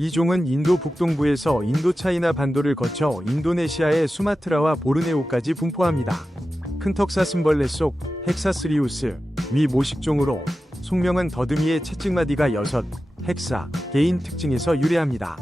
이 종은 인도 북동부에서 인도차이나 반도를 거쳐 인도네시아의 수마트라와 보르네오까지 분포합니다. 큰턱사슴벌레 속 헥사스리우스 위 모식종으로 속명은 더듬이의 채찍마디가 6, 헥사, 개인 특징에서 유래합니다.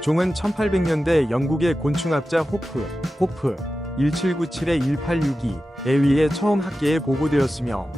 종은 1800년대 영국의 곤충학자 호프, 호프 1797-1862에 의해 처음 학계에 보고되었으며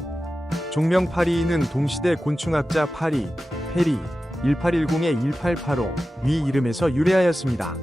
종명 파리는 동시대 곤충학자 파리, 페리 1810-1885 위 이름에서 유래하였습니다.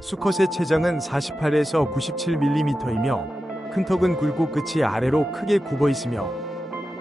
수컷의 체장은 48에서 97mm이며 큰 턱은 굵고 끝이 아래로 크게 굽어 있으며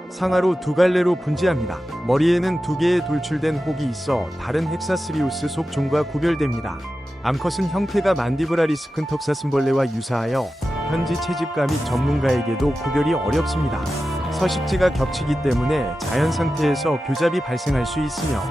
상하로 두 갈래로 분지합니다. 머리에는 두 개의 돌출된 혹이 있어 다른 헥사스리우스 속 종과 구별됩니다. 암컷은 형태가 만디브라리스 큰 턱사슴벌레와 유사하여 현지 채집가 및 전문가에게도 구별이 어렵습니다. 서식지가 겹치기 때문에 자연 상태에서 교잡이 발생할 수 있으며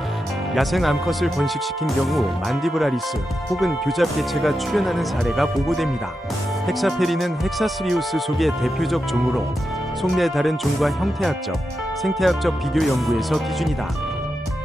야생 암컷을 번식시킨 경우 만디브라리스 혹은 교잡 개체가 출현하는 사례가 보고됩니다. 헥사페리는 헥사스리우스 속의 대표적 종으로 속내 다른 종과 형태학적, 생태학적 비교 연구에서 기준이다.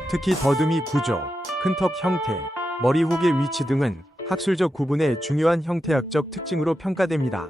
특히 더듬이 구조, 큰 턱 형태, 머리 혹의 위치 등은 학술적 구분의 중요한 형태학적 특징으로 평가됩니다.